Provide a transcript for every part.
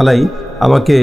আলাই, আমাকে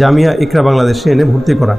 জামিয়া ইকরা বাংলাদেশে এনে ভর্তি করা।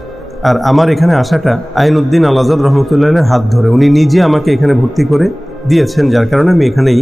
আর আমার এখানে আসাটা আইনউদ্দিন আলাজাদ রহমতুল্লাহের হাত ধরে। উনি নিজে আমাকে এখানে ভর্তি করে দিয়েছেন, যার কারণে আমি এখানেই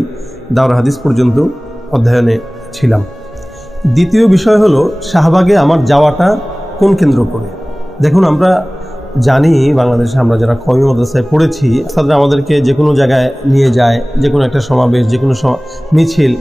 দাওরা হাদিস পর্যন্ত অধ্যয়নে ছিলাম। দ্বিতীয় বিষয় হলো, শাহবাগে আমার যাওয়াটা কোন কেন্দ্র করে? দেখুন, আমরা জানি, বাংলাদেশে আমরা যারা কমি মাদ্রাসায় পড়েছি তাদের আমাদেরকে যে কোনো জায়গায় নিয়ে যায় যে কোনো একটা সমাবেশ যে কোনো মিছিল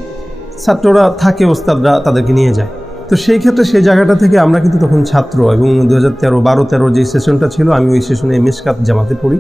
ছাত্ররা থাকে, ওস্তাদরা তাদেরকে নিয়ে যায়। তো সেই ক্ষেত্রে সেই জায়গাটা থেকে আমরা কিন্তু তখন ছাত্র এবং দু হাজার তেরো, বারো তেরো যে সেশনটা ছিল, আমি ওই সেশনে মিসকাত জামাতে পড়ি।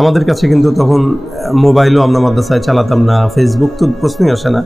আমাদের কাছে কিন্তু তখন মোবাইলও আমরা মাদ্রাসায় চালাতাম না, ফেসবুক তো প্রশ্নই আসে না।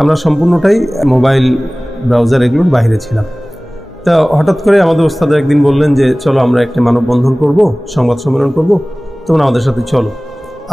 আমরা সম্পূর্ণটাই মোবাইল ব্রাউজার এগুলোর বাইরে ছিলাম। তা হঠাৎ করে আমাদের ওস্তাদ একদিন বললেন যে, চলো আমরা একটা মানববন্ধন করব, সংবাদ সম্মেলন করব তোমরা আমাদের সাথে চলো।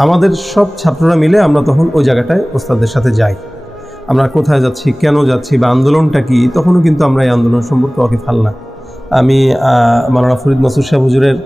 আমাদের সব ছাত্ররা মিলে আমরা তখন ওই জায়গাটায় ওস্তাদের সাথে যাই। আমরা কোথায় যাচ্ছি কেন যাচ্ছি বা আন্দোলনটা কি তখনও কিন্তু আমরা এই আন্দোলন সম্পর্কে ওকে ফাল না। আমি আহ, মাওলানা ফরিদ মাসুদ শাহ হুজুরের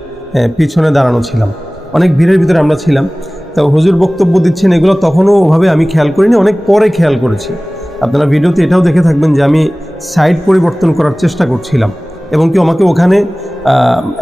পিছনে দাঁড়ানো ছিলাম। অনেক ভিড়ের ভিতরে আমরা ছিলাম। তো হুজুর বক্তব্য দিচ্ছেন এগুলো তখনও ওভাবে আমি খেয়াল করিনি অনেক পরে খেয়াল করেছি। আপনারা ভিডিওতে এটাও দেখে থাকবেন যে আমি সাইড পরিবর্তন করার চেষ্টা করছিলাম এবং কি আমাকে ওখানে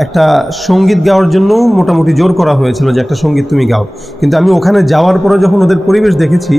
একটা সংগীত গাওয়ার জন্য মোটামুটি জোর করা হয়েছিল যে একটা সংগীত তুমি গাও। কিন্তু আমি ওখানে যাওয়ার পরে যখন ওদের পরিবেশ দেখেছি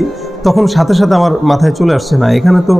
তখন সাথে সাথে আমার মাথায় চলে আসছে, না, এখানে তো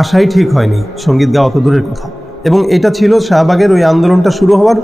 আশাই ঠিক হয়নি, সংগীত গাওয়া তো দূরের কথা। এবং এটা ছিল শাহবাগের ওই আন্দোলনটা শুরু হওয়ার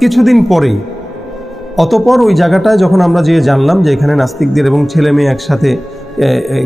কিছুদিন পরেই। অতপর ওই জায়গাটায় যখন আমরা যেয়ে জানলাম যে এখানে নাস্তিকদের এবং ছেলে মেয়ে একসাথে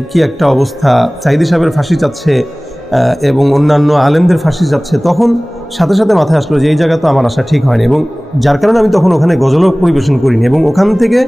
কি একটা অবস্থা, সাইদি সাহেবের ফাঁসি চাচ্ছে এবং অন্যান্য আলেমদের ফাঁসি যাচ্ছে তখন সাথে সাথে মাথায় আসলো যে এই জায়গা তো আমার আসা ঠিক হয়নি এবং যার কারণে আমি তখন ওখানে গজলও পরিবেশন করিনি এবং ওখান থেকে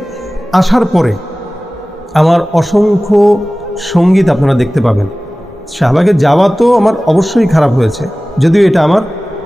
আসার পরে আমার অসংখ্য সংগীত আপনারা দেখতে পাবেন। শাহবাগে যাওয়া তো আমার অবশ্যই খারাপ হয়েছে, যদিও এটা আমার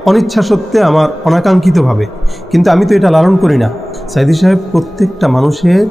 অনিচ্ছা সত্ত্বে আমার অনাকাঙ্ক্ষিতভাবে। কিন্তু আমি তো এটা লালন করি না। সাইদি সাহেব প্রত্যেকটা মানুষের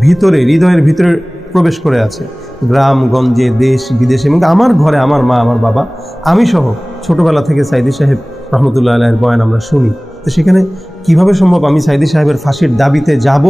ভিতরে, হৃদয়ের ভিতরে প্রবেশ করে আছে। গ্রাম, গঞ্জে, দেশ, বিদেশে, এবং আমার ঘরে আমার মা, আমার বাবা, আমি সহ ছোটবেলা থেকে সাইদি সাহেব রহমতুল্লাহ আল্লাহের বয়ান আমরা শুনি। তো সেখানে কীভাবে সম্ভব আমি সাইদি সাহেবের ফাঁসির দাবিতে যাব,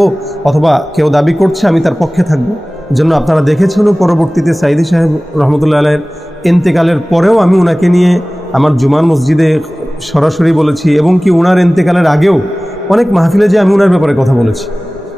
অথবা কেউ দাবি করছে আমি তার পক্ষে থাকব? জন্য আপনারা দেখেছেনও পরবর্তীতে সাইদি সাহেব রহমতুল্লাহ আলাইয়ের এন্তেকালের পরেও আমি ওনাকে নিয়ে আমার জুমান মসজিদে সরাসরি বলেছি এবং কি ওনার এন্তেকালের আগেও অনেক মাহফিলে যে আমি ওনার ব্যাপারে কথা বলেছি।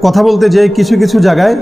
কথা বলতে যে কিছু কিছু জায়গায়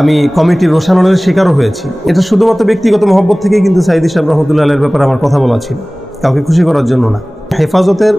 আমি কমিটির রোশানলের শিকারও হয়েছি। এটা শুধুমাত্র ব্যক্তিগত মহব্বত থেকেই কিন্তু সাইদি সাহেব রহমতুল্লাহ আলের ব্যাপারে আমার কথা বলা ছিল। কাউকে খুশি করার জন্য না। হেফাজতের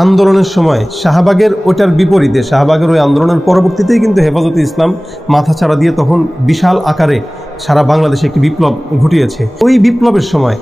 আন্দোলনের সময় শাহবাগের ওটার বিপরীতে, শাহবাগের ওই আন্দোলনের পরবর্তীতেই কিন্তু হেফাজতে ইসলাম মাথাছাড়া দিয়ে তখন বিশাল আকারে সারা বাংলাদেশে একটি বিপ্লব ঘটিয়েছে। ওই বিপ্লবের সময়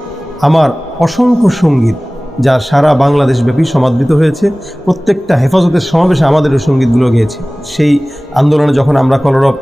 আমার অসংখ্য সংগীত যা সারা বাংলাদেশব্যাপী সমাদৃত হয়েছে, প্রত্যেকটা হেফাজতের সমাবেশে আমাদের ওই সঙ্গীতগুলো গিয়েছে। সেই আন্দোলনে যখন আমরা কলরব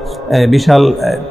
বিশাল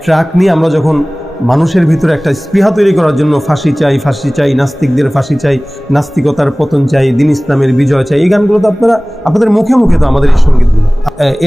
ট্রাক নিয়ে আমরা যখন মানুষের ভিতরে একটা স্পৃহা তৈরি করার জন্য ফাঁসি চাই ফাঁসি চাই, নাস্তিকদের ফাঁসি চাই, নাস্তিকতার পতন চাই, দিন ইসলামের বিজয় চাই, এই গানগুলো তো আপনারা, আপনাদের মুখে মুখে তো আমাদের এই সঙ্গীতগুলো।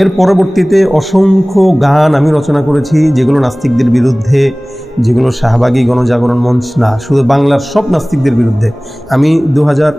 এর পরবর্তীতে অসংখ্য গান আমি রচনা করেছি, যেগুলো নাস্তিকদের বিরুদ্ধে, যেগুলো শাহবাগী গণজাগরণ মঞ্চ, না, শুধু বাংলার সব নাস্তিকদের বিরুদ্ধে। আমি দু হাজার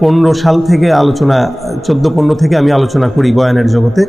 পনেরো সাল থেকে আলোচনা, চোদ্দ পনেরো থেকে আমি আলোচনা করি বয়ানের জগতে।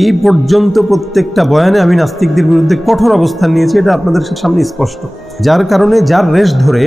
এই পর্যন্ত প্রত্যেকটা বয়ানে আমি নাস্তিকদের বিরুদ্ধে কঠোর অবস্থান নিয়েছি, এটা আপনাদের সামনে স্পষ্ট। যার কারণে, যার রেশ ধরে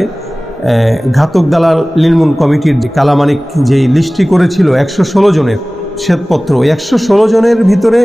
ঘাতক দালাল লিলমুন কমিটির যে কালামানিক যেই লিস্টটি করেছিল, একশো ষোলো জনের শ্বেতপত্র একশো ষোলো জনের ভিতরে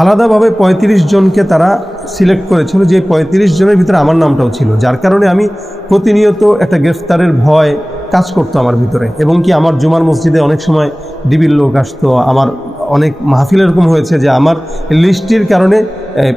আলাদাভাবে পঁয়ত্রিশ জনকে তারা সিলেক্ট করেছিল, যে পঁয়ত্রিশ জনের ভিতরে আমার নামটাও ছিল। যার কারণে আমি প্রতিনিয়ত একটা গ্রেফতারের ভয় কাজ করতো আমার ভিতরে। এবং কি আমার জুমার মসজিদে অনেক সময় ডিবির লোক আসতো। আমার অনেক মাহফিল এরকম হয়েছে যে আমার লিস্টটির কারণে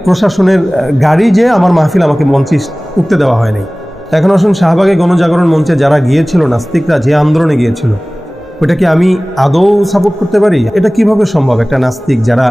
প্রশাসনের গাড়ি যে আমার মাহফিল আমাকে মঞ্চে উঠতে দেওয়া হয়নি। এখন আসুন শাহবাগে গণজাগরণ মঞ্চে যারা গিয়েছিল, নাস্তিকরা যে আন্দোলনে গিয়েছিল ওটাকে আমি আদৌ সাপোর্ট করতে পারি? এটা কীভাবে সম্ভব? একটা নাস্তিক যারা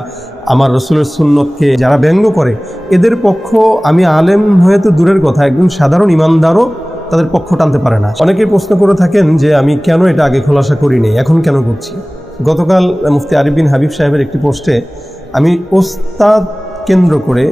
আমার রসুলের সুন্নতকে যারা ব্যঙ্গ করে, এদের পক্ষ আমি আলেম হয়ে তো দূরের কথা, একজন সাধারণ ইমানদারও তাদের পক্ষ টানতে পারে না। অনেকেই প্রশ্ন করে থাকেন যে আমি কেন এটা আগে খোলাসা করিনি, এখন কেন করছি? গতকাল মুফতি আরিফ বিন হাবিব সাহেবের একটি পোস্টে আমি ওস্তাদ কেন্দ্র করে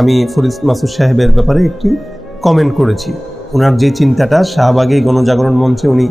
আমি ফরিদ মাসুদ সাহেবের ব্যাপারে একটি কমেন্ট করেছি। ওনার যে চিন্তাটা শাহবাগে গণজাগরণ মঞ্চে উনি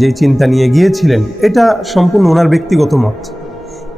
যে চিন্তা নিয়ে গিয়েছিলেন, এটা সম্পূর্ণ ওনার ব্যক্তিগত মত।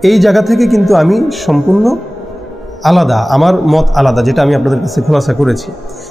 এই জায়গা থেকে কিন্তু আমি সম্পূর্ণ আলাদা, আমার মত আলাদা, যেটা আমি আপনাদের কাছে খোলাসা করেছি।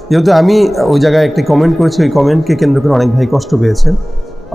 যেহেতু আমি ওই জায়গায় একটি কমেন্ট করেছি, ওই কমেন্টকে কেন্দ্র করে অনেক ভাই কষ্ট পেয়েছেন।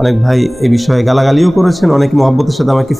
অনেক ভাই এ বিষয়ে গালাগালিও করেছেন, অনেক মহব্বতের সাথে আমাকে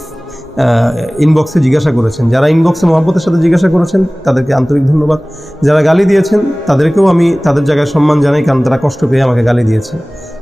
ইনবক্সে জিজ্ঞাসা করেছেন। যারা ইনবক্সে মহব্বতের সাথে জিজ্ঞাসা করেছেন, তাদেরকে আন্তরিক ধন্যবাদ। যারা গালি দিয়েছেন, তাদেরকেও আমি তাদের জায়গায় সম্মান জানাই, কারণ তারা কষ্ট পেয়ে আমাকে গালি দিয়েছে।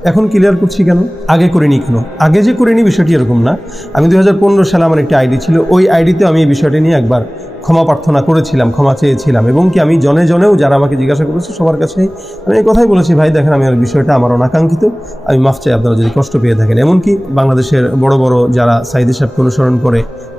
এখন ক্লিয়ার করছি কেন? আগে করিনি কেন? আগে যে করিনি বিষয়টি এরকম না। আমি দু হাজার পনেরো সালে আমার একটি আইডি ছিল, ওই আইডিতে আমি এই বিষয়টি নিয়ে একবার ক্ষমা প্রার্থনা করেছিলাম, ক্ষমা চেয়েছিলাম। এবং কি আমি জনে জনেও যারা আমাকে জিজ্ঞাসা করেছে, সবার কাছে আমি এই কথাই বলেছি, ভাই, দেখেন, আমি আর বিষয়টা আমার অনাকাঙ্ক্ষিত। আমি মাফ চাই, আপনারা যদি কষ্ট পেয়ে থাকেন। এমনকি বাংলাদেশের বড় বড় যারা সাইদি সাহেবকে অনুসরণ করে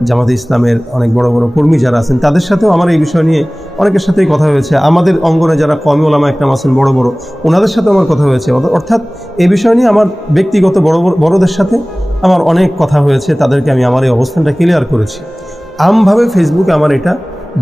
জামাতে ইসলামের অনেক বড় বড় কর্মী যারা আছেন, তাদের সাথেও আমার এই বিষয় নিয়ে অনেকের সাথেই কথা হয়েছে। আমাদের অঙ্গনে যারা কমি ওলামা একটা আছেন, বড় বড়, ওনাদের সাথে আমার কথা হয়েছে। অর্থাৎ এই বিষয় নিয়ে আমার ব্যক্তিগত বড় বড়দের সাথে আমার অনেক কথা হয়েছে, তাদেরকে আমি আমার এই অবস্থানটা ক্লিয়ার করেছি। আমভাবে ফেসবুকে আমার এটা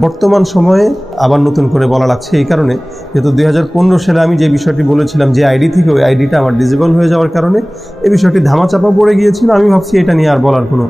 বর্তমান সময়ে আবার নতুন করে বলা লাগছে এই কারণে, যেহেতু দু হাজার পনেরো সালে আমি যে বিষয়টি বলেছিলাম যে আইডি থেকে ওই আইডিটা আমার ডিজেবল হয়ে যাওয়ার কারণে, এই বিষয়টি ধামাচাপা পড়ে গিয়েছিল। আমি ভাবছি এটা নিয়ে আর বলার কোনো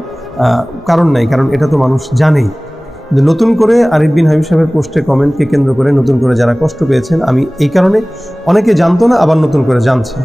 কারণ নাই, কারণ এটা তো মানুষ জানেই। নতুন করে আরিফ বিন হাবিব সাহেবের পোস্টে কমেন্টকে কেন্দ্র করে নতুন করে যারা কষ্ট পেয়েছেন, আমি এই কারণে অনেকে জানতো না, আবার নতুন করে জানছে।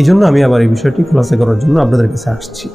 এই জন্য আমি আবার এই বিষয়টি খোলাসা করার জন্য আপনাদের কাছে আসছি।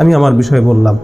আমি আমার বিষয়ে বললাম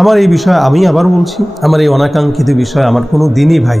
আমার এই বিষয়ে আমি আবার বলছি, আমার এই অনাকাঙ্ক্ষিত বিষয় আমার কোনো দিনই ভাই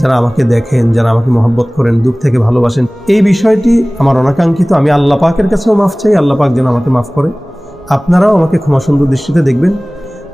যারা আমাকে দেখেন, যারা আমাকে মহব্বত করেন দূর থেকে ভালোবাসেন, এই বিষয়টি আমার অনাকাঙ্ক্ষিত। আমি আল্লাহ পাকের কাছেও মাফ চাই, আল্লাহ পাক যেন আমাকে মাফ করে। আপনারাও আমাকে ক্ষমা সুন্দর দৃষ্টিতে দেখবেন।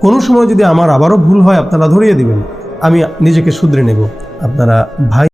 কোনো সময় যদি আমার আবারও ভুল হয়, আপনারা ধরিয়ে দিবেন। আমি নিজেকে শুধরে নেব। আপনারা ভাই